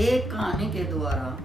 एक कहानी के द्वारा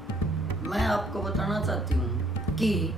मैं आपको बताना चाहती हूँ कि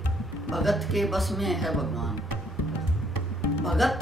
भगत के बस में है भगवान। भगत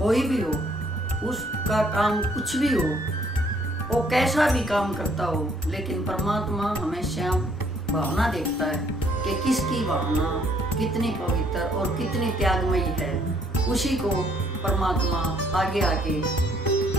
कोई भी हो, उसका काम कुछ भी हो, वो कैसा भी काम करता हो, लेकिन परमात्मा हमेशा भावना देखता है कि किसकी भावना कितनी पवित्र और कितनी त्यागमयी है, उसी को परमात्मा आगे आके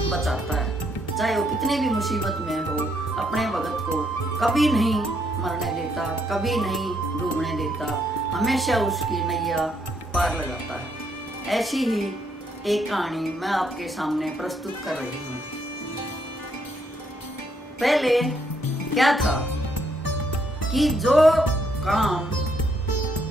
बचाता है। चाहे वो कितनी भी मुसीबत में हो अपने भगत को कभी नहीं मरने देता, कभी नहीं डूबने देता, हमेशा उसकी नैया पार लगाता है। ऐसी ही एक कहानी मैं आपके सामने प्रस्तुत कर रही हूँ। पहले क्या था कि जो काम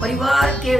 परिवार के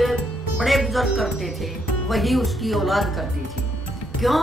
बड़े बुज़ुर्ग करते थे, वही उसकी औलाद करती थी। क्यों?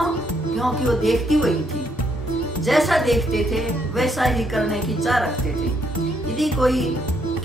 क्योंकि वो देखती वही थी। जैसा देखते थे, वैसा ही करने की चाह रखते थे। यदि कोई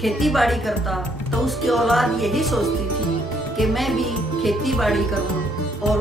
खेती बाड़ी करता तो उसकी औलाद यही सोचती थी कि मैं भी खेती बाड़ी करूँ और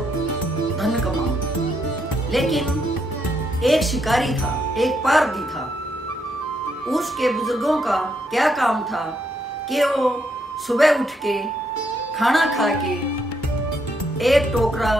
धन कमाऊं। लेकिन एक शिकारी था, एक पारदी था। उसके बुज़ुर्गों का क्या काम था कि वो सुबह उठ के खाना खा के एक टोकरा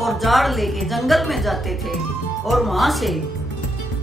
और जाड़ लेके जंगल में जाते थे और वहाँ से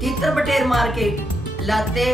तीतर बटेर मार के लाते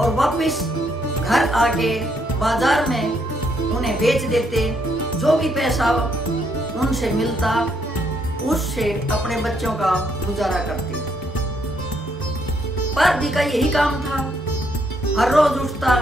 और वापस घर आके बाज़ार में उन्हें बेच देते। जो भी पैसा उनसे मिलता, उससे अपने बच्चों का गुजारा करते। पारदी का यही काम था। हर रोज उठता,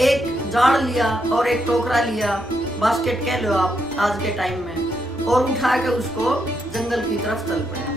एक जाड़ लिया और एक टोकरा लिया बास्केट कह लो आप आज के टाइम में, और उठा के उसको जंगल की तरफ़ चल पड़ा।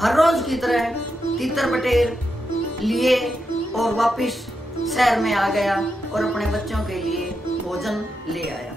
हर रोज की तरह तीतर बटेर लिए और वापस शहर में आ गया और अपने बच्चों के लिए भोजन ले आया।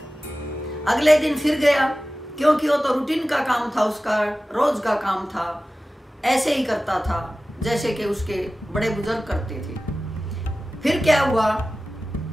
अगले दिन फिर गया, क्योंकि वो तो रूटीन का काम था, उसका रोज का काम था। ऐसे ही करता था, जैसे कि उसके बड़े बुज़ुर्ग करते थे। फिर क्या हुआ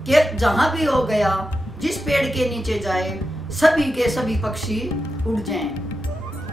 कि जहाँ भी हो गया, जिस पेड़ के नीचे जाए, सभी के सभी पक्षी उड़ जाएँ।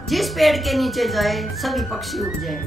जिस पेड़ के नीचे जाए, सभी पक्षी उड़ जाए।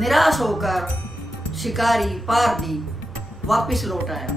निराश होकर शिकारी पारदी वापस लौट आया।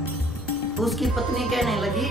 उसकी पत्नी कहने लगी,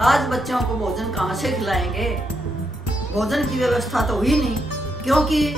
आज बच्चों को भोजन कहाँ से खिलाएँगे? भोजन की व्यवस्था तो हुई नहीं, क्योंकि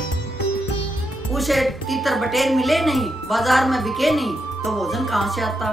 उसे तीतर बटेर मिले नहीं, बाज़ार में बिके नहीं तो भोजन कहाँ से आता?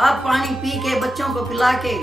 अब पानी पी के बच्चों को पिला के,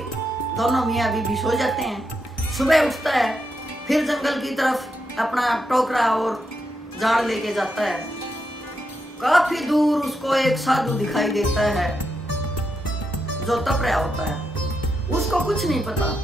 दोनों मियाँ बीबी सो जाते हैं। सुबह उठता है, फिर जंगल की तरफ़ अपना टोकरा और जाड़ लेके जाता है। काफ़ी दूर उसको एक साधु दिखाई देता है, जो तप रहा होता है। उसको कुछ नहीं पता।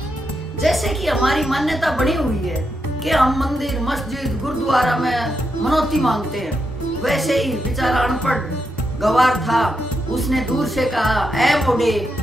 जैसे कि हमारी मान्यता बनी हुई है कि हम मंदिर, मस्जिद, गुरुद्वारा में मनौती मांगते हैं। वैसे ही बेचारा अनपढ़, गवार था। उसने दूर से कहा, ऐ मोडे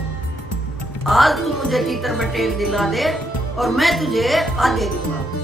आज तू मुझे तीतर बटेर दिला दे और मैं तुझे आधे दूँगा।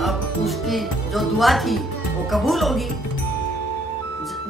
अब उसकी जो दुआ थी, वो कबूल होगी।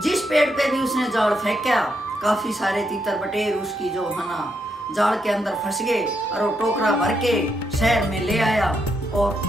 जिस पेड़ पे भी उसने जाड़ फेंका, काफ़ी सारे तीतर बटेर उसकी जो हना जाल के अंदर फंस गए और वो टोकरा भर के शहर में ले आया और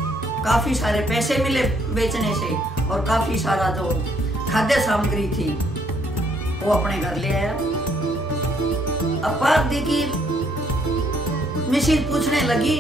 काफ़ी सारे पैसे मिले बेचने से और काफ़ी सारा जो खाद्य सामग्री थी, वो अपने घर ले आया। अपार दी की मिसिर पूछने लगी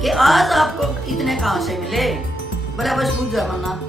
कि आज आपको इतने कहाँ से मिले? बस पूछ जमाना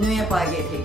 नुए पा गए थे।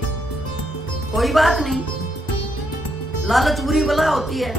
कोई बात नहीं। लालच बुरी बला होती है।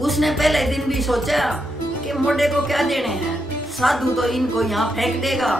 उसने पहले दिन भी सोचा कि मोडे को क्या देने हैं। साधु तो इनको यहाँ फेंक देगा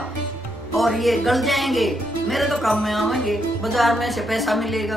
और ये गल जाएँगे। मेरे तो काम में आवेंगे। बाज़ार में से पैसा मिलेगा।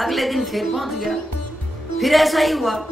अगले दिन फिर पहुँच गया। फिर ऐसा ही हुआ।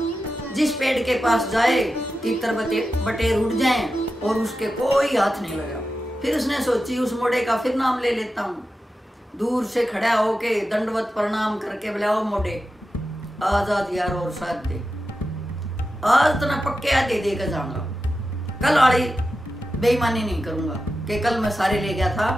जिस पेड़ के पास जाए, तीतर बटे बटेर उठ जाए और उसके कोई हाथ नहीं लगा फिर उसने सोची, उस मोड़े का फिर नाम ले लेता हूँ। दूर से खड़ा होके दंडवत प्रणाम करके बुलाओ मोड़े आज़ाद यार और साथ दे। आज तो ना पक्के आधे देकर जाऊँगा। कल आड़ी बेईमानी नहीं करूँगा कि कल मैं सारे ले गया था,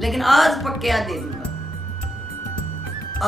लेकिन आज पक्के आधे दूँगा।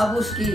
अब उसकी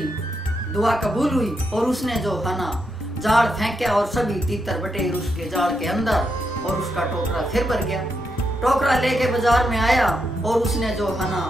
दुआ कबूल हुई और उसने जो है ना जाड़ फेंका और सभी तीतर बटेर उसके जाड़ के अंदर और उसका टोकरा फिर भर गया। टोकरा लेके बाज़ार में आया और उसने जो है ना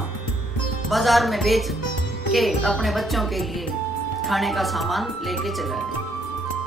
बाज़ार में बेच के अपने बच्चों के लिए खाने का सामान लेके चला गया।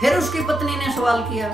फिर उसकी पत्नी ने सवाल किया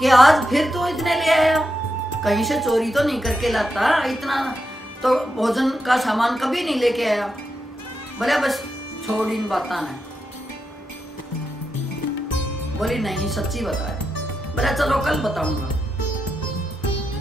कि आज फिर तो इतने ले आया? कहीं से चोरी तो नहीं करके लाता? इतना तो भोजन का सामान कभी नहीं लेके आया। बोले, बस छोड़ इन बाता ने बोली, नहीं, सच्ची बताए बोला, चलो, कल बताऊँगा।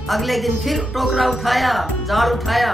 अगले दिन फिर टोकरा उठाया जाड़ उठाया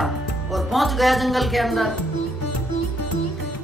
और पहुँच गया जंगल के अंदर।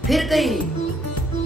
फिर कही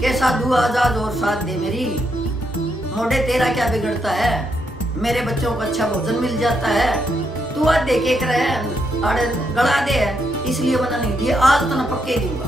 के साधु आज़ाद और साथ दे मेरी। मोड़े तेरा क्या बिगड़ता है? मेरे बच्चों को अच्छा भोजन मिल जाता है। तू आज दे के करे अड़े गड़ा दे इसलिए बना नहीं दिए आज तो ना पक्के दूँगा।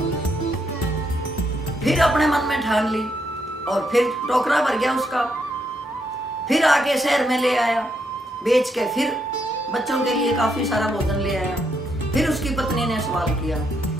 फिर अपने मन में ठान ली और फिर टोकरा भर गया उसका। फिर आके शहर में ले आया, बेच के फिर बच्चों के लिए काफ़ी सारा भोजन ले आया। फिर उसकी पत्नी ने सवाल किया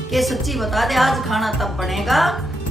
कि सच्ची बता दे, आज खाना तब बनेगा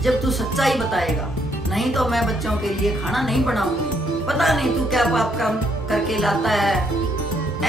जब तू सच्चाई बताएगा। नहीं तो मैं बच्चों के लिए खाना नहीं बनाऊँगी। पता नहीं तू क्या पाप कर्म करके लाता है।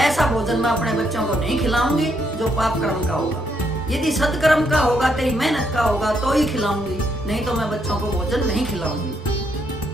ऐसा भोजन मैं अपने बच्चों को नहीं खिलाऊँगी जो पाप कर्म का होगा। यदि सदकर्म का होगा, तेरी मेहनत का होगा तो ही खिलाऊँगी। नहीं तो मैं बच्चों को भोजन नहीं खिलाऊँगी।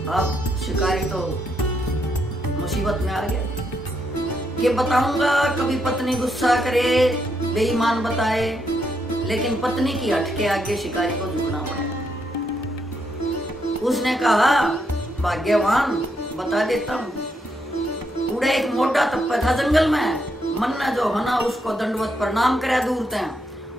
अब शिकारी तो मुसीबत में आ गया। कि बताऊँगा, कभी पत्नी गुस्सा करे, बेईमान बताए, लेकिन पत्नी की हट के आगे शिकारी को झुकना पड़े। उसने कहा, भाग्यवान, बता देता हूँ। उड़े एक मोटा तप्पा था जंगल में। मन ने जो हना उसको दंडवत प्रणाम करे दूर तय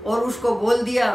और उसको बोल दिया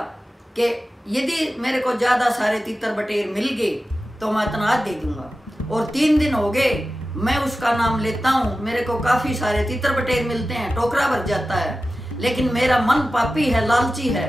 कि यदि मेरे को ज़्यादा सारे तीतर बटेर मिल गए तो मैं इतना दे दूँगा। और तीन दिन हो गए मैं उसका नाम लेता हूँ। मेरे को काफ़ी सारे तीतर बटेर मिलते हैं, टोकरा भर जाता है। लेकिन मेरा मन पापी है, लालची है।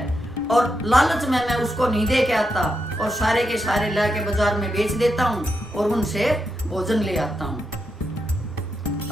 और लालच में मैं उसको नहीं दे के आता और सारे के सारे ला के बाज़ार में बेच देता हूँ और उनसे भोजन ले आता हूँ।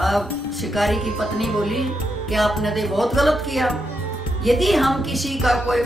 अब शिकारी की पत्नी बोली कि आपने तो बहुत गलत किया? यदि हम किसी का कोई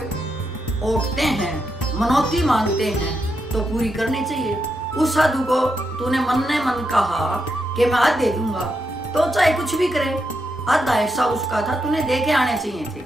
ओटते हैं, मनौती मांगते हैं तो पूरी करनी चाहिए। उस साधु को तूने मन ने मन कहा कि मैं आज दे दूँगा। तो चाहे कुछ भी करे आधा ऐसा उसका था, तूने दे के आने चाहिए थे।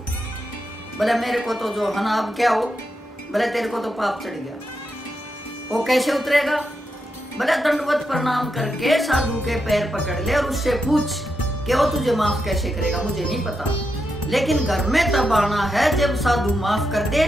बोले मेरे को तो जो हना अब क्या हो बोले तेरे को तो पाप चढ़ गया। वो कैसे उतरेगा? बोले दंडवत प्रणाम करके साधु के पैर पकड़ ले और उससे पूछ कि वो तुझे माफ़ कैसे करेगा, मुझे नहीं पता। लेकिन घर में तब आना है जब साधु माफ़ कर दे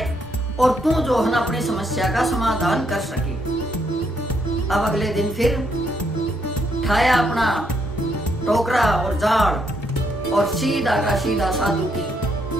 और तू जो है ना अपनी समस्या का समाधान कर सके। अब अगले दिन फिर उठाया अपना, टोकरा और जाड़ और सीधा का सीधा साधु की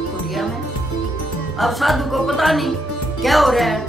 कुटिया में। अब साधु को पता नहीं क्या हो रहा है।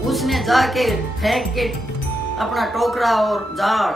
उसने जाके फेंक के अपना टोकरा और जाड़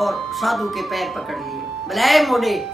और साधु के पैर पकड़ लिए। बुलाए मोड़े,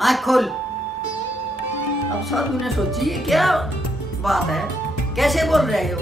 आँख खोल। अब साधु ने सोची, ये क्या बात है? कैसे बोल रहे हो?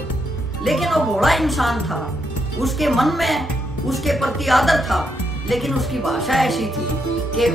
लेकिन वो बड़ा इंसान था। उसके मन में उसके प्रति आदर था। लेकिन उसकी भाषा ऐसी थी कि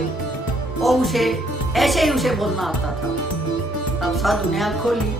वो उसे, ऐसे ही उसे बोलना आता था। अब साधु ने आँख खोली,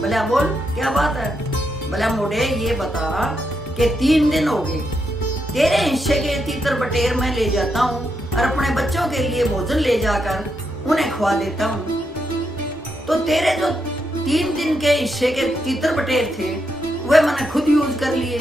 बोला, बोल, क्या बात है? बोला, मोड़े, ये बता कि तीन दिन हो गए। तेरे हिस्से के तीतर बटेर में ले जाता हूँ और अपने बच्चों के लिए भोजन ले जाकर उन्हें खुआ देता हूँ। तो तेरे जो तीन दिन के हिस्से के तीतर बटेर थे, वे मैंने खुद यूज़ कर लिए।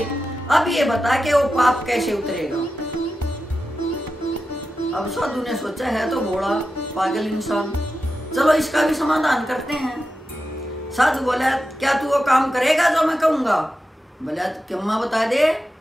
अब ये बता के वो पाप कैसे उतरेगा? अब साधु ने सोचा है तो घोड़ा, पागल इंसान। चलो इसका भी समाधान करते हैं। साधु बोला, क्या तू वो काम करेगा जो मैं कहूँगा? बोला क्यों बता दे।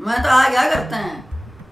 मैं तो आ गया करते हैं।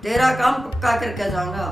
तेरा काम पक्का करके जाऊँगा।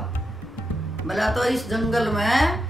बोला तो इस जंगल में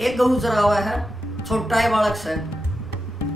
एक गऊ चरा हुआ है, छोटा ही, बालक से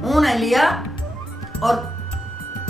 ऊन लिया और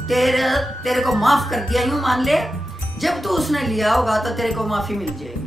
तेरे तेरे को माफ़ कर दिया, यूँ मान ले। जब तू उसने लिया होगा तो तेरे को माफ़ी मिल जाएगी।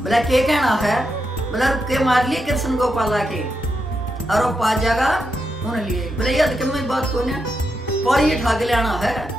बोला के कहना है? बोला के मार लिए कृष्ण गोपाला के और वो पा जाएगा, उन्हें लिए। बोले याद क्यों मेरी बात को पौड़ी ठा के लेना है।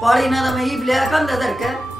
पौड़ी ना तो मैं ही लिया कंध दर के।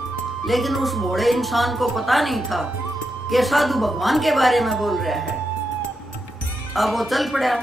लेकिन उस बूढ़े इंसान को पता नहीं था कि साधु भगवान के बारे में बोल रहा है। अब वो चल पड़ा।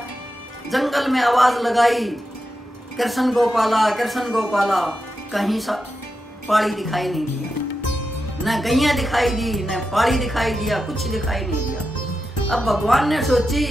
जंगल में आवाज़ लगाई, कृष्ण गोपाला कृष्ण गोपाला, कहीं सा पाड़ी दिखाई नहीं दिया। न गैया दिखाई दी, न पाड़ी दिखाई दिया, कुछ दिखाई नहीं दिया। अब भगवान ने सोची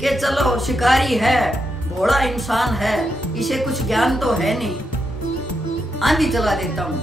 कि चलो, शिकारी है, भोला इंसान है, इसे कुछ ज्ञान तो है नहीं। आंधी चला देता हूँ।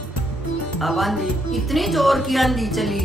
अब आंधी इतनी ज़ोर की आंधी चली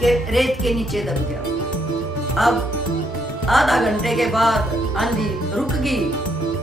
कि रेत के नीचे दब गया। अब आधा घंटे के बाद आंधी रुक गई,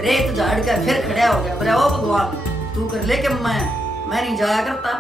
रेत झाड़ कर फिर खड़ा हो गया। बोले, ओ भगवान, तू कर ले कि मैं मैं नहीं जाया करता।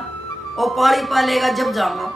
ओ पाली पालेगा जब जाऊँगा,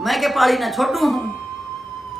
मैं के पाली ना छोटू हूँ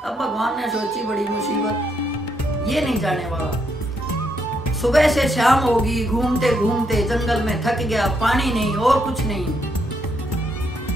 अब भगवान ने सोची बड़ी मुसीबत। ये नहीं जाने वाला। सुबह से शाम होगी, घूमते घूमते जंगल में थक गया, पानी नहीं और कुछ नहीं।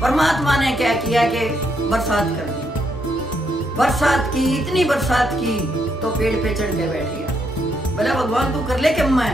परमात्मा ने क्या किया कि बरसात कर दी। बरसात की, इतनी बरसात की तो पेड़ पे चढ़ के बैठ गया। बोला भगवान तू कर ले कि मैं?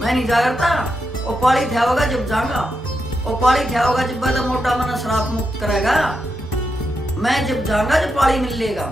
मैं नहीं जा करता। वो पाली था होगा जब जाऊँगा वो पाली था होगा जब बड़ा मोटा मना शराब मुक्त करेगा मैं जब जाऊँगा जब पाली मिलेगा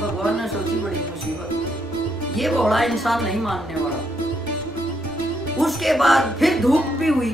भगवान ने सोची बड़ी मुसीबत ये बोला इंसान नहीं मानने वाला उसके बाद फिर धूप भी हुई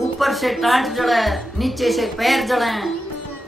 ऊपर से टांट जड़ा नीचे से पैर जड़े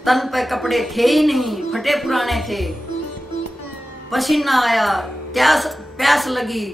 तन पे कपड़े थे ही नहीं फटे पुराने थे पसीना आया प्यास प्यास लगी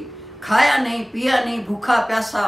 खाया नहीं पिया नहीं भूखा प्यासा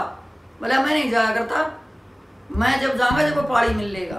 बोला मैं नहीं जाया करता मैं जब जाऊँगा जब पाड़ी मिलेगा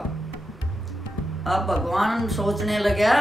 अब भगवान सोचने लगा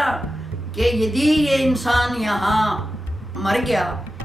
कि यदि ये इंसान यहाँ मर गया,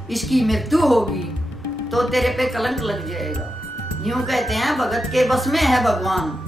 इसकी मृत्यु होगी तो तेरे पे कलंक लग जाएगा। यूँ कहते हैं, भगत के बस में है भगवान।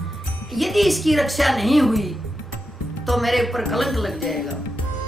यदि इसकी रक्षा नहीं हुई तो मेरे ऊपर कलंक लग जाएगा।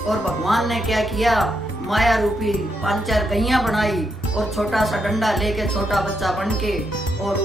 और भगवान ने क्या किया? माया रूपी पाँच चार गैया बनाई और छोटा सा डंडा लेके छोटा बच्चा बन के और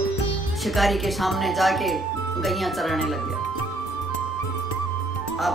शिकारी के सामने जाके गैया चराने लग गया। अब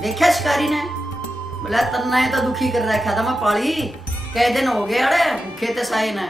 देखा शिकारी ने? बोला, तन्ना तो दुखी कर रखा था, मैं पाली। कह दिन हो गए, अड़े, भूखे ते साए ने।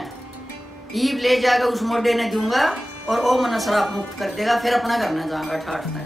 ईब ले जाकर उस मोडे ने दूँगा, और ओ मन शराब मुक्त कर देगा, फिर अपना में जाऊँगा, ठाठ में।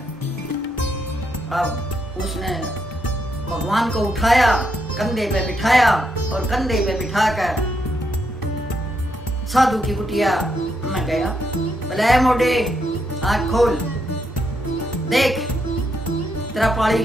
अब उसने भगवान को उठाया, कंधे पे बिठाया, और कंधे पे बिठा कर साधु की कुटिया में गया। बोले मोडे आँख खोल। देख तेरा पाली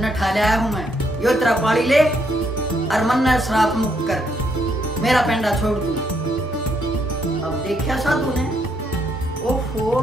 न ठा लिया हूँ मैं। यो तेरा पाली ले और मन ने श्राप मुक्त कर। मेरा पेंडा छोड़ दू। अब देखा साधु ने। ओहो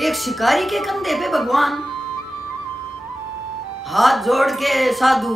एक शिकारी के कंधे पे भगवान। हाथ जोड़ के साधु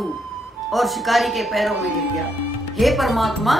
और शिकारी के पैरों में गिर गया। हे परमात्मा,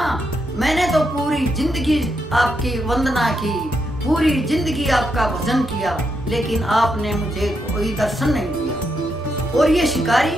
मैंने तो पूरी ज़िंदगी आपकी वंदना की। पूरी ज़िंदगी आपका भजन किया, लेकिन आपने मुझे कोई दर्शन नहीं दिया। और ये शिकारी,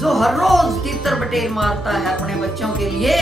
जो हर रोज तीतर बटेर मारता है अपने बच्चों के लिए,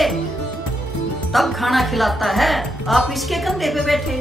तब खाना खिलाता है। आप इसके कंधे पे बैठे।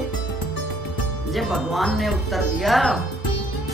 जब भगवान ने उत्तर दिया,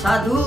साधु,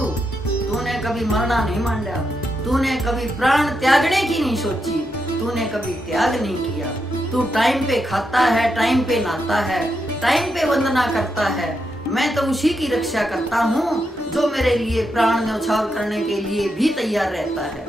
तूने कभी मरना नहीं मांडा। तूने कभी प्राण त्यागने की नहीं सोची। तूने कभी त्याग नहीं किया। तू टाइम पे खाता है टाइम पे नहाता है। टाइम पे वंदना करता है। मैं तो उसी की रक्षा करता हूँ, जो मेरे लिए प्राण न्यौछावर करने के लिए भी तैयार रहता है।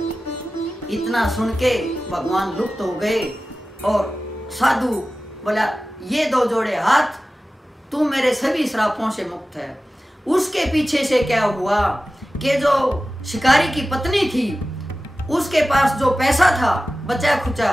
इतना सुन के भगवान लुप्त हो गए और साधु बोला, ये दो जोड़े हाथ, तू मेरे सभी श्रापों से मुक्त है। उसके पीछे से क्या हुआ कि जो शिकारी की पत्नी थी, उसके पास जो पैसा था बचा खुचा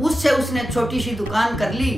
उससे उसने छोटी सी दुकान कर ली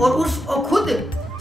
और उस खुद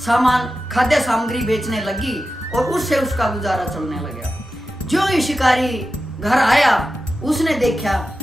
सामान, खाद्य सामग्री बेचने लगी और उससे उसका गुजारा चलने लगा। जो ही शिकारी घर आया, उसने देखा,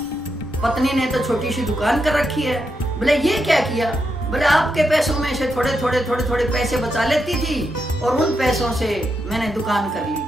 पत्नी ने तो छोटी सी दुकान कर रखी है। बोले, ये क्या किया? बोले, आपके पैसों में से थोड़े थोड़े थोड़े थोड़े पैसे बचा लेती थी और उन पैसों से मैंने दुकान कर ली।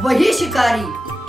वही शिकारी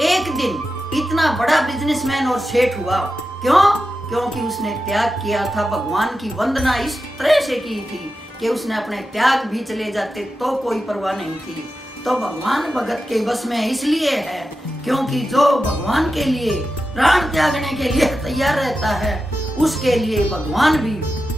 एक दिन इतना बड़ा बिजनेसमैन और सेठ हुआ। क्यों? क्योंकि उसने त्याग किया था, भगवान की वंदना इस तरह से की थी कि उसने अपने त्याग भी चले जाते तो कोई परवाह नहीं थी। तो भगवान भगत के बस में इसलिए है, क्योंकि जो भगवान के लिए, प्राण त्यागने के लिए तैयार रहता है, उसके लिए भगवान भी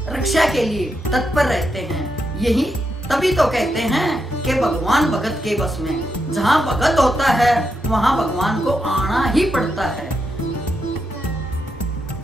रक्षा के लिए तत्पर रहते हैं। यही तभी तो कहते हैं कि भगवान भगत के बस में, जहाँ भगत होता है, वहाँ भगवान को आना ही पड़ता है।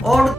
और